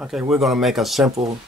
Okay, we're going to make a simple,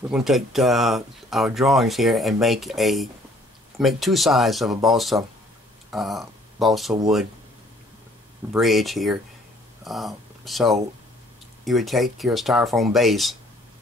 we're going to take uh, our drawings here and make a, make two sides of a balsa, uh, balsa wood bridge here. Uh, so you would take your styrofoam base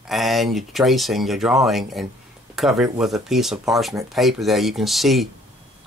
and you're tracing your drawing and cover it with a piece of parchment paper there. You can see,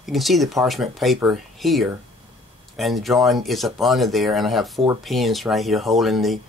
you can see the parchment paper here and the drawing is up under there and I have four pins right here holding the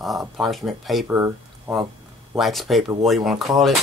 uh, parchment paper or wax paper, what you want to call it,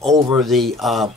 over the uh,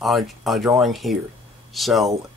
our, our drawing here. So,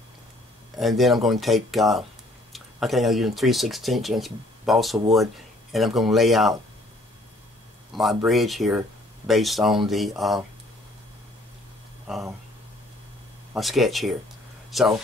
and then I'm going to take, uh, I think I'm using 3 16 inch balsa wood, and I'm going to lay out my bridge here based on the uh, uh, my sketch here. So,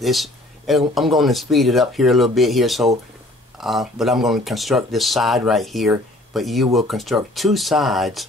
this, I'm going to speed it up here a little bit here so uh, but I'm going to construct this side right here but you will construct two sides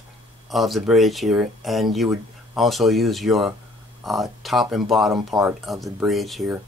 of the bridge here and you would also use your uh, top and bottom part of the bridge here.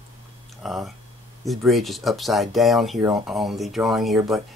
Uh, this bridge is upside down here on, on the drawing here but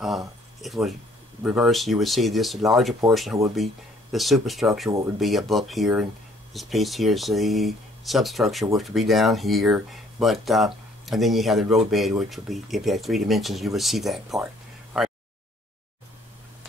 uh, if it was reversed you would see this larger portion would be the superstructure what would be above here and this piece here is the substructure which would be down here. But uh, and then you have the roadbed, which would be, if you had three dimensions, you would see that part. All right.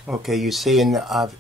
Okay, you see, in the, I've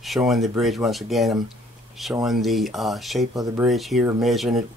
showing the bridge once again. I'm showing the uh, shape of the bridge here, measuring it,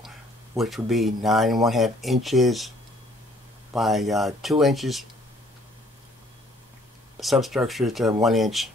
which would be nine and one half inches by uh, two inches. Substructure to one inch,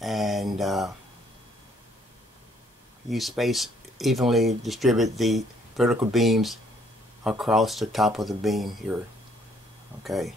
and uh, you space evenly distribute the vertical beams across the top of the beam here okay?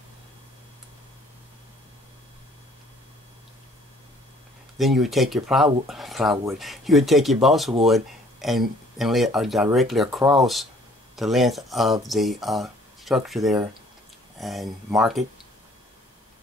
Then you would take your plywood, plywood you would take your balsa wood and and lay it uh, directly across the length of the uh, structure there and mark it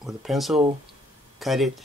with a pencil cut it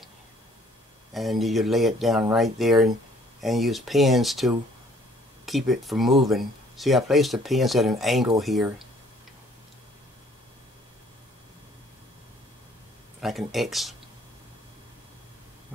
and you lay it down right there and, and use pins to keep it from moving See, I placed the pins at an angle here. Like an X.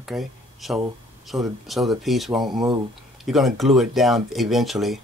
Okay? So so the so the piece won't move. You're gonna glue it down eventually.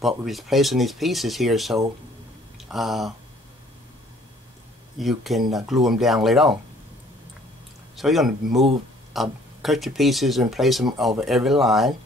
But we're just placing these pieces here so uh, you can uh, glue them down later on. So you're to move, uh, cut your pieces and place them over every line.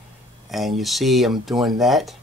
And you see I'm doing that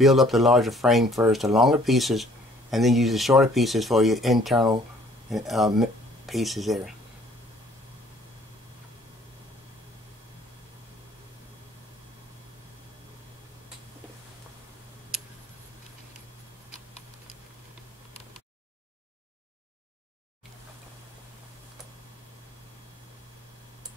build up the larger frame first, the longer pieces, and then use the shorter pieces for your internal uh, pieces there.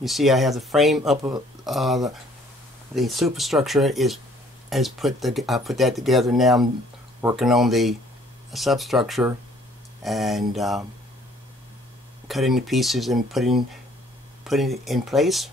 You see I have the frame up, uh, the, superstructure is has put the I put that together now. I'm working on the substructure and um, cutting the pieces and putting putting it in place.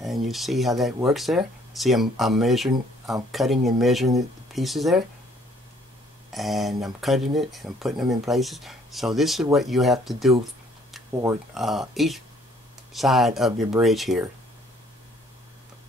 And you see how that works there. See, I'm, I'm measuring, I'm cutting and measuring the pieces there, and I'm cutting it and I'm putting them in places. So this is what you have to do for uh, each side of your bridge here.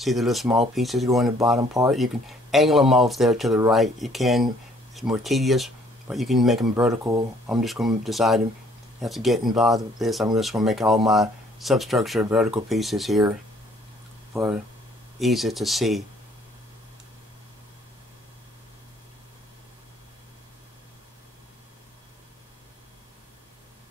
See the little small pieces going in the bottom part? You can angle them off there to the right. You can, it's more tedious, but you can make them vertical. I'm just going to decide to have to get involved with this. I'm just going to make all my substructure vertical pieces here for easy to see.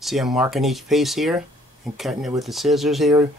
See I'm marking each piece here and cutting it with the scissors here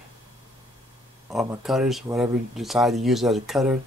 or my cutters, whatever you decide to use as a cutter.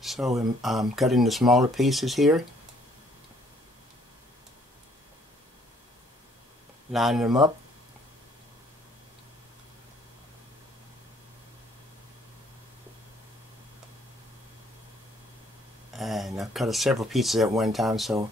So I'm, I'm cutting the smaller pieces here line them up cut several pieces at one time, so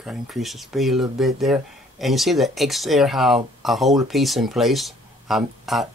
try to increase the speed a little bit there. And you see the X there, how I hold a piece in place. I'm, I,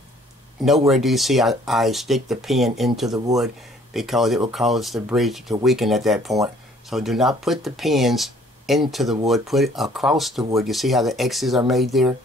nowhere do you see I, I stick the pin into the wood because it will cause the bridge to weaken at that point. So do not put the pins into the wood, put it across the wood. You see how the X's are made there?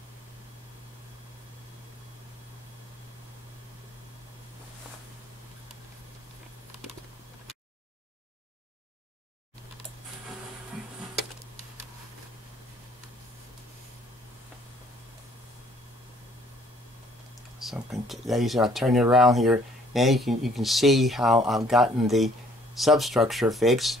So there you see I turn it around here. Now you can you can see how I've gotten the substructure fixed,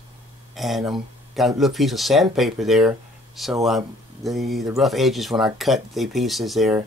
and I'm got a little piece of sandpaper there. So um, the the rough edges when I cut the pieces there,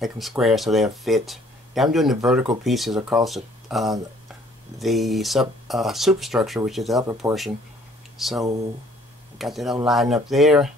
make them square so they'll fit. Now I'm doing the vertical pieces across the uh, the sub uh, superstructure, which is the upper portion. So got that all lined up there.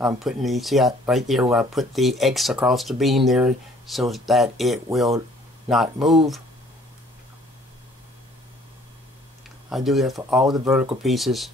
I'm putting the see right there where I put the X across the beam there so that it will not move. I do that for all the vertical pieces.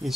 You,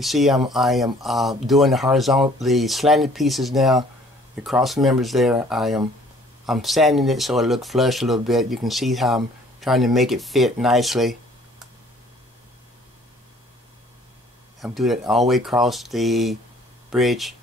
you see I'm, I am uh, doing the horizontal, the slanted pieces now, the cross members there. I am I'm sanding it so it look flush a little bit. You can see how I'm trying to make it fit nicely. I'm doing it all the way across the bridge.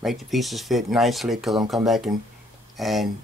Make the pieces fit nicely because I'm coming back and, and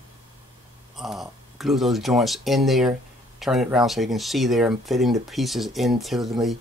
uh, glue those joints in there. Turn it around so you can see there I'm fitting the pieces into the,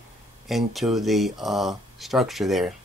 into the uh, structure there.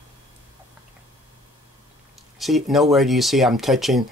See, nowhere do you see I'm touching,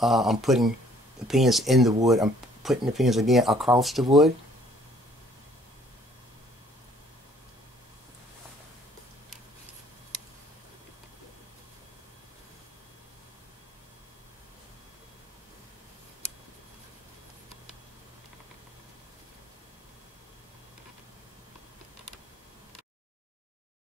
uh, I'm putting the pins in the wood. I'm putting the pins again across the wood.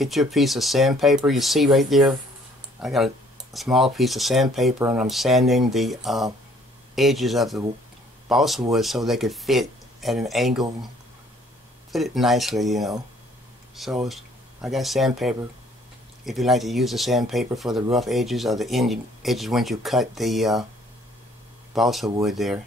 Get your piece of sandpaper. You see right there, I got a a small piece of sandpaper and I'm sanding the uh, edges of the balsa wood so they could fit at an angle, fit it nicely, you know. So I got sandpaper. If you like to use the sandpaper for the rough edges or the edges when you cut the uh, balsa wood there.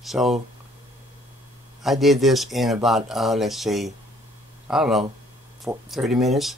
So I did this in about, uh, let's see, I don't know, 30 minutes.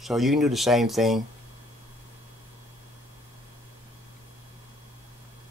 So you can do the same thing.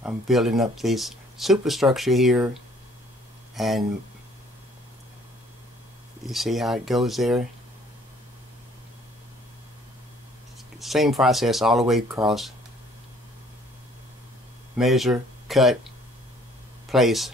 I'm building up this superstructure here and you see how it goes there. Same process all the way across. Measure, cut, place.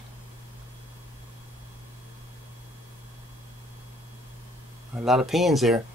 A lot of pins there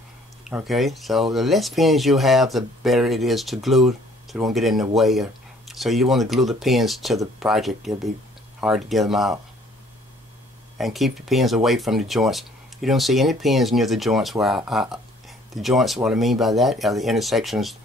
okay? So the less pins you have the better it is to glue so it won't get in the way so you want to glue the pins to the project. It'll be hard to get them out. And keep the pins away from the joints. You don't see any pins near the joints where I, I the joints what I mean by that are the intersections.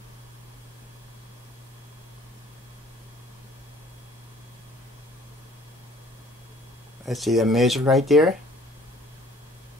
Let's see the measure right there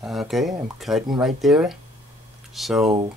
okay I'm cutting right there. So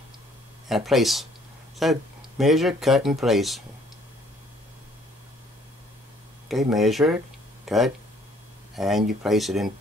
and place. So measure cut and place? Okay measure cut and you place it in.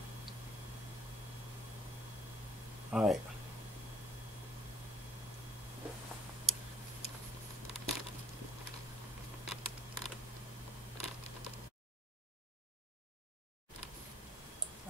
Alright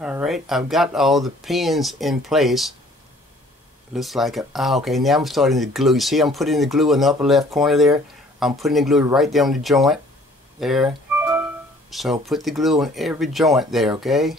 Alright, I've got all the pins in place. Looks like, a, ah, okay, now I'm starting to glue. You see I'm putting the glue in the upper left corner there? I'm putting the glue right there on the joint. There. So put the glue on every joint there, okay?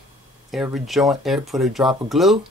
Every joint there, put a drop of glue.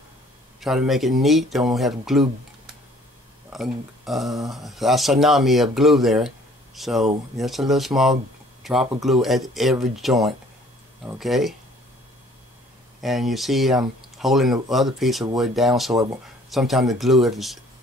Try to make it neat. Don't have glue a, uh, a tsunami of glue there. So just a little small drop of glue at every joint. Okay. And you see I'm holding the other piece of wood down so sometimes the glue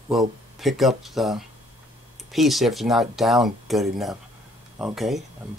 will pick up the piece if it's not down good enough. Okay. Um,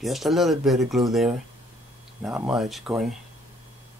just a little bit of glue there. Not much. Going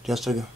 just a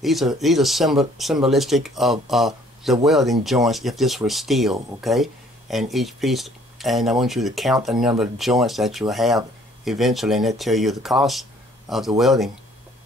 these are these are symbol, symbolistic of uh, the welding joints if this were steel, okay? And each piece, and I want you to count the number of joints that you will have eventually, and that tell you the cost of the welding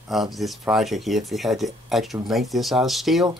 of this project here. If you had to actually make this out of steel,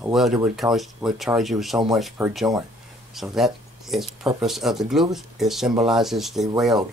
a welder would cost would charge you so much per joint. So that is purpose of the glue. It symbolizes the weld.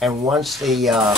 and once the uh,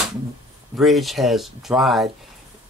bridge has dried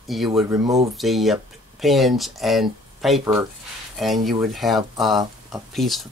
you would remove the uh, pens and paper and you would have uh, a piece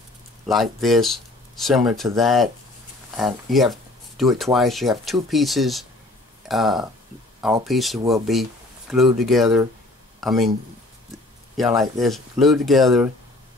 like this similar to that and you have do it twice you have two pieces uh, all pieces will be glued together. I mean you know like this glued together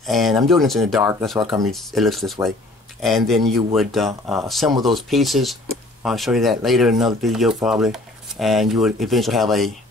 and I'm doing this in the dark that's why come it looks this way. And then you would uh, uh, assemble those pieces. I'll show you that later in another video probably and you would eventually have a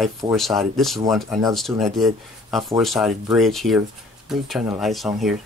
a four-sided this is one another student I did a four-sided bridge here. Let me turn the lights on here.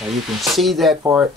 Now you can see that part.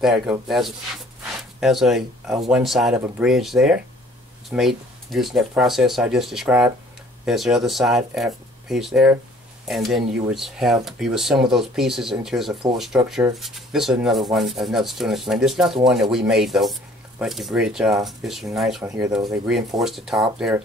There you go. That's that's a, a one side of a bridge there. It's made using that process I just described. There's the other side piece there. And then you would have, you would assemble those pieces into a full structure. This is another one, another student's made. This is not the one that we made though, but the bridge, uh, this is a nice one here though. They reinforced the top there.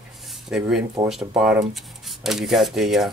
They reinforced the bottom. Uh, you got the, uh,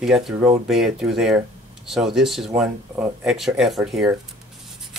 you got the road bed through there. So this is one uh, extra effort here.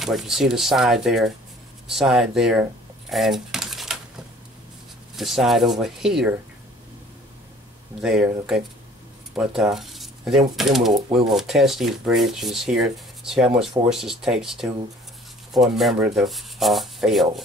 But you see the side there, side there, and the side over here there, okay? But uh, and then then we'll we will test these bridges here, see how much force this takes to for a member to uh, fail.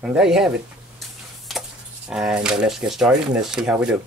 And there you have it. And uh, let's get started and let's see how we do.